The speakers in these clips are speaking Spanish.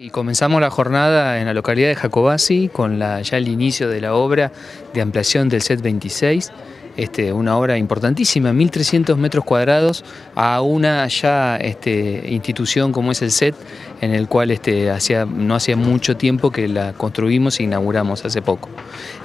Y comenzamos la jornada en la localidad de Jacobasi con la, ya el inicio de la obra de ampliación del set 26. Este, una obra importantísima, 1.300 metros cuadrados a una ya este, institución como es el SET, en el cual este, hacía, no hacía mucho tiempo que la construimos e inauguramos hace poco.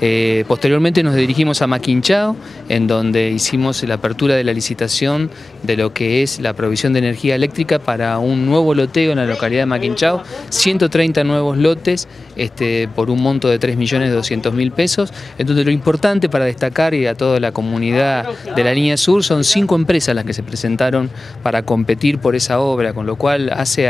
Eh, posteriormente nos dirigimos a Maquinchao, en donde hicimos la apertura de la licitación de lo que es la provisión de energía eléctrica para un nuevo loteo en la localidad de Maquinchao, 130 nuevos lotes este, por un monto de 3.200.000 pesos, entonces lo importante para destacar y a toda la comunidad comunidad de la línea sur, son cinco empresas las que se presentaron para competir por esa obra, con lo cual hace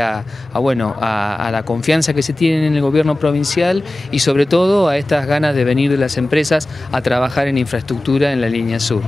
a, bueno, a, la confianza que se tiene en el gobierno provincial y sobre todo a estas ganas de venir de las empresas a trabajar en infraestructura en la línea sur.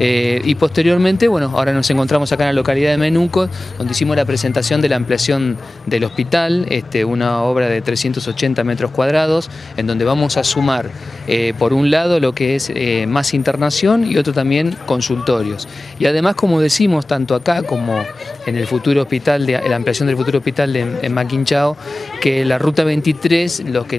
Eh, y posteriormente, bueno, ahora nos encontramos acá en la localidad de Menuco, donde hicimos la presentación de la ampliación del hospital, este, una obra de 380 metros cuadrados, en donde vamos a sumar, eh, por un lado, lo que es eh, más internación y otro también consultorios. Y además, como decimos, tanto acá como en el futuro hospital, de, la ampliación del futuro hospital en, en Maquinchao, que la ruta 23, lo que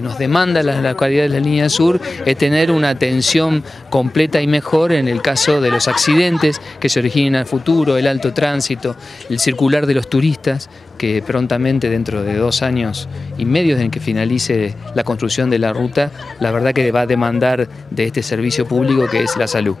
nos demanda la localidad de la línea sur es tener una atención completa y mejor en el caso de los accidentes que se originen al futuro, el alto tránsito, el circular de los turistas, que prontamente dentro de dos años y medio en que finalice la construcción de la ruta, la verdad que va a demandar de este servicio público que es la salud.